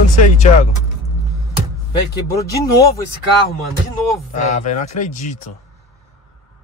aconteceu aí, Thiago? Velho, quebrou de novo esse carro, mano. De novo, velho. Ah, velho, não acredito.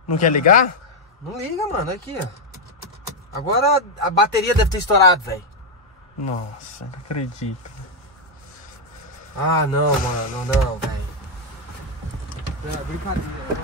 Não quer ligar? Não liga, mano. Aqui, ó. Agora a bateria deve ter estourado, velho. Nossa, não acredito. Ah, não, mano. Não, velho. É, brincadeira, né?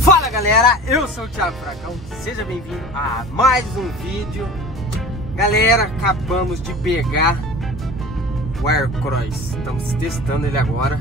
Fala, galera. Eu sou o Thiago Fracão. Seja bem-vindo a mais um vídeo. Galera, acabamos de pegar o Aircross. Estamos testando ele agora.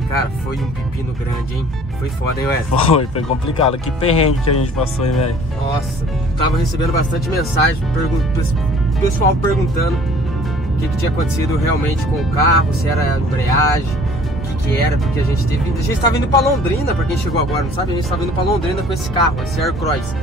E, cara, foi um pepino grande, hein? Foi foda, hein, Wesley? Foi, foi complicado. Que perrengue que a gente passou, hein, velho? Nossa, tava recebendo bastante mensagem, pergun pes- pessoal perguntando o que, que tinha acontecido realmente com o carro, se era embreagem, o que, que era, porque a gente teve. A gente tava indo pra Londrina, pra quem chegou agora, não sabe? A gente tava indo pra Londrina com esse carro, esse Aircross.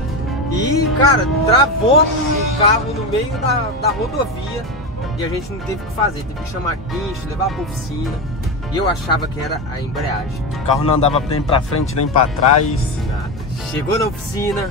E, cara, travou o carro no meio da, da rodovia e a gente não teve o que fazer, teve que chamar guincho, levar pra oficina. E eu achava que era a embreagem. O carro não andava nem pra frente, nem pra trás. Nada. Chegou na oficina,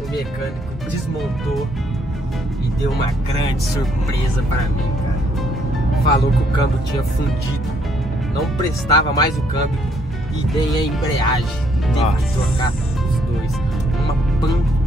o mecânico desmontou e deu uma grande surpresa para mim, cara. Falou que o câmbio tinha fundido, não prestava mais o câmbio e nem a embreagem. Teve que trocar os dois.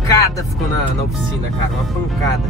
Uma pancada ficou na, na oficina, cara, uma pancada.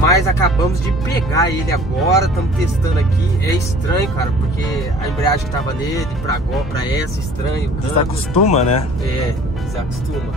Mas acabamos de pegar ele agora, estamos testando aqui. É estranho, cara, porque a embreagem que tava nele, pra agora, pra essa, estranho. Desacostuma, né? É, se acostuma.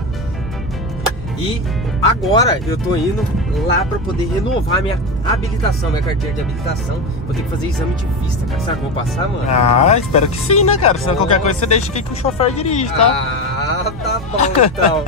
E agora eu tô indo lá pra poder renovar minha habilitação, minha carteira de habilitação. Vou ter que fazer exame de vista, cara. Será que eu vou passar, mano? Ah, espero que sim, né, cara? Senão Nossa. qualquer coisa você deixa aqui que o chofer dirige, tá? Ah, tá bom então.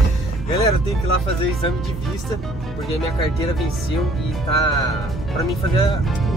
Galera, eu tenho que ir lá fazer o exame de vista, porque a minha carteira venceu e tá pra mim fazer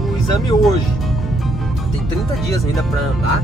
o exame hoje. Tem 30 dias ainda pra andar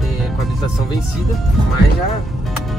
é, com a habilitação vencida, mas já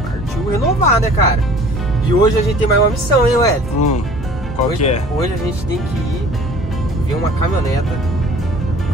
partiu renovar, né, cara? E hoje a gente tem mais uma missão, hein, Wellington? Hum, qual hoje, que é? Hoje a gente tem que ir ver uma caminhoneta.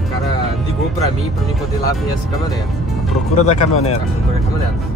O cara ligou pra mim, pra mim poder ir lá ver essa caminhoneta. A procura da caminhonete. Tá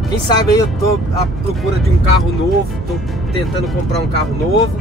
Quem sabe aí eu tô à procura de um carro novo, tô tentando comprar um carro novo,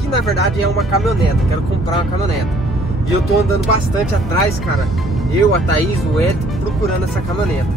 que na verdade é uma caminhoneta, quero comprar uma caminhoneta. E eu tô andando bastante atrás, cara. Eu, a Thaís, o Hélio, procurando essa caminhoneta.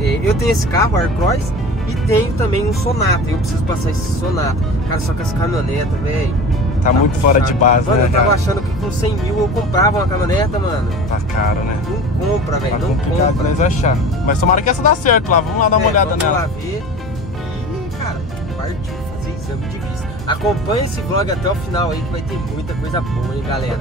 É, Eu tenho esse carro, Aircross, e tenho também um Sonata. Eu preciso passar esse Sonata. Cara, só que essa caminhoneta, velho. Tá muito fora de base, Mano, né, eu tava cara? achando com 100 mil eu comprava uma caminhoneta, mano. Tá caro, né? Não compra, velho. Tá não complicado compra. nós achar. Mas tomara que essa dá certo lá. Vamos lá dar uma É, olhada vamos nela. lá ver. E, cara, partiu fazer exame de vista. Acompanhe esse vlog até o final aí que vai ter muita coisa boa, hein, galera.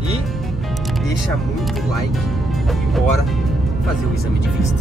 E deixa muito like e bora fazer o exame de vista.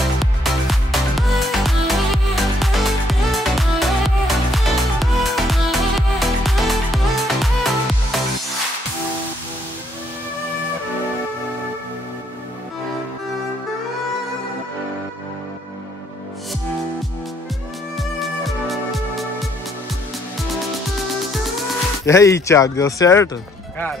E aí, Thiago, deu certo? Cara,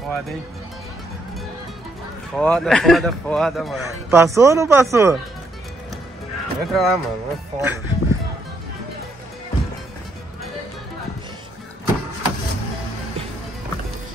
foda, hein? Foda, foda, foda, mano. Passou ou não passou? Entra lá, mano. É foda.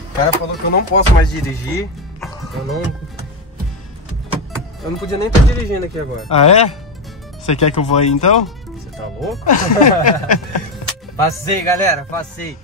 O cara falou que eu não posso mais dirigir. Eu não. Eu não podia nem estar dirigindo aqui agora. Ah, é? Você quer que eu vou aí então? Você tá louco? passei, galera, passei.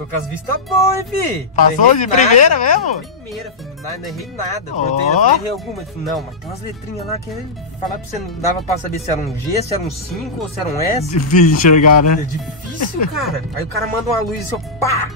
Tô com as vistas boas, hein, fi? Passou de nada. primeira mesmo? Primeira, filho, não, não errei nada. Perguntei, eu errei alguma. Ele falou, não, mas tem umas letrinhas lá que falar pra você não dava pra saber se era um G, se era um 5 ou se era um S. Difícil enxergar, É né? difícil, cara. Aí o cara manda uma luz assim, ó, pá!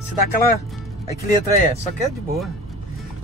Se dá aquela. Aí que letra é? Só que é de boa.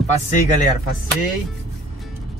Passei, galera, passei.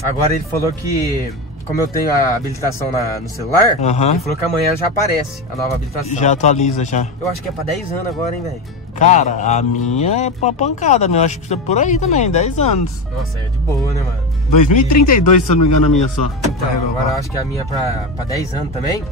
Agora ele falou que, como eu tenho a habilitação na- no celular, ele falou que amanhã já aparece a nova habilitação. Já atualiza já. Eu acho que é pra 10 anos agora, hein, velho? Cara, a minha é pra pancada, meu. Acho que é por aí também, 10 anos. Nossa, é de boa, né, mano? 2032, se eu não me engano, a minha só. Então, agora eu acho que a minha é pra, pra 10 anos também.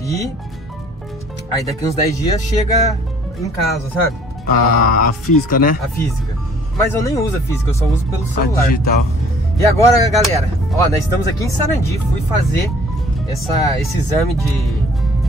E aí daqui uns 10 dias chega em casa, sabe? A, a física, né? A física. Mas eu nem uso a física, eu só uso pelo A celular. digital. E agora, galera, ó, nós estamos aqui em Sarandi, fui fazer essa, esse exame de,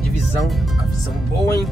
de visão, a visão boa, hein?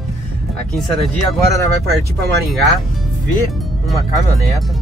Aqui em Sarandi, agora nós vai partir para Maringá, ver uma caminhoneta.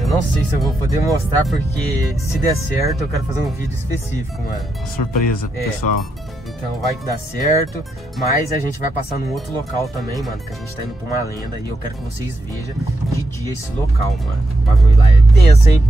Eu não sei se eu vou poder mostrar, porque se der certo, eu quero fazer um vídeo específico, mano. Surpresa, É. pessoal. Então vai dar certo, mas a gente vai passar num outro local também, mano, que a gente tá indo pra uma lenda e eu quero que vocês vejam de dia esse local, mano. O bagulho lá é tenso, hein?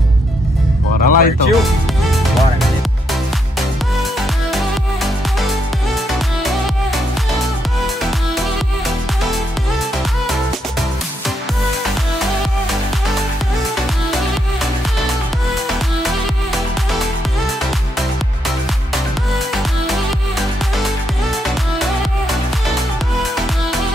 Lá então. Bora,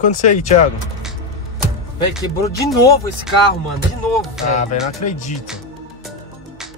aconteceu aí, Thiago? Véi, quebrou de novo esse carro, mano. De novo, Ah, velho. velho, não acredito.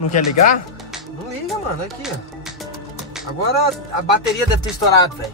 Não quer ligar? Não liga, mano. Aqui, ó. Agora a bateria deve ter estourado, velho.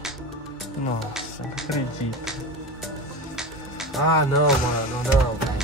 Nossa, não acredito. Ah, não, mano. Não, velho.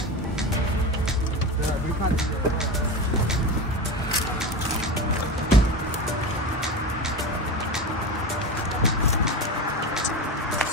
É, brincadeira.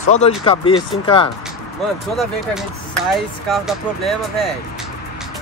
Só dor de cabeça, hein, cara? Mano, toda vez que a gente sai, esse carro dá problema, velho.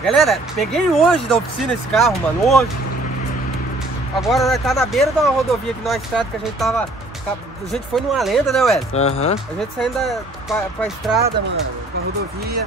Galera, peguei hoje da oficina esse carro, mano, hoje. Agora nós tá na beira de uma rodovia aqui na estrada que a gente tava. tá- A gente foi numa lenda, né, Wesley? Aham. A gente saindo da, pra, pra estrada, mano, pra rodovia.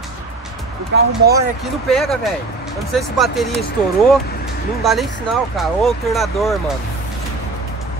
O carro morre aqui não pega, velho. Eu não sei se a bateria estourou, não dá nem sinal, cara. Ou alternador, mano.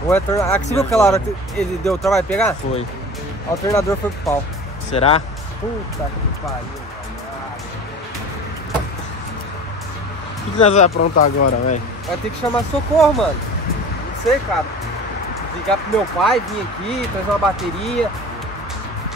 Ou alternador. Aqui você viu aquela hora que ele deu o trabalho pegar? Foi. O alternador foi pro pau. Será? Puta que pariu, velho. O que nós vamos aprontar agora, velho? Vai ter que chamar socorro, mano. Não sei, cara. Ligar pro meu pai, vir aqui, trazer uma bateria.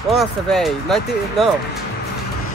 Nossa, velho. Nós te... Não,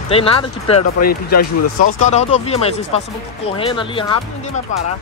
Tem nada que perda pra gente pedir ajuda. Só os caras da rodovia, mas vocês passam correndo ali rápido ninguém vai parar.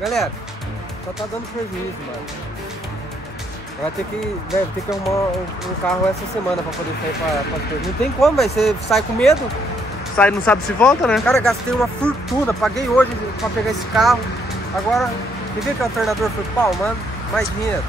galera. Só tá dando prejuízo, mano. Vai ter que, velho, ter que arrumar um, um carro essa semana pra poder sair pra, pra. Não tem como, velho. Você sai com medo. Sai não sabe se volta, né? Cara, gastei uma fortuna. Paguei hoje pra pegar esse carro. Agora, você vê que o alternador foi pau, mano? Mais dinheiro.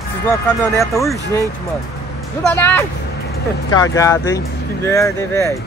Preciso de uma caminhoneta urgente, mano. Ajuda nós! Cagada, hein? Que merda, hein, velho?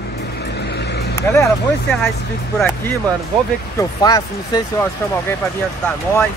Galera, vou encerrar esse vídeo por aqui, mano. Vou ver o que, que eu faço. Não sei se eu chamo alguém pra vir ajudar nós.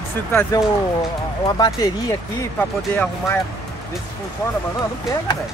Preciso trazer um- uma bateria aqui pra poder arrumar, ver se funciona, mano. Não, não pega, velho.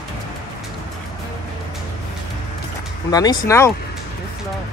Não dá nem sinal? Esse não.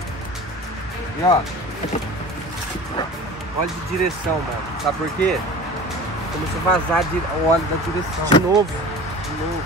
E ó. Óleo de direção, mano. Sabe por quê? Começou a vazar o óleo da direção. De novo. De novo.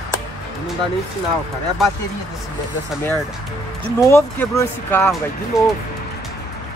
E Não dá nem sinal, cara. É a bateria desse- dessa merda. De novo quebrou esse carro, velho. De novo.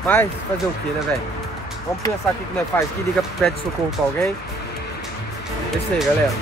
Mas fazer o que, né, velho? Vamos pensar o que que nós faz aqui. Liga, pede socorro pra alguém. É isso aí, galera.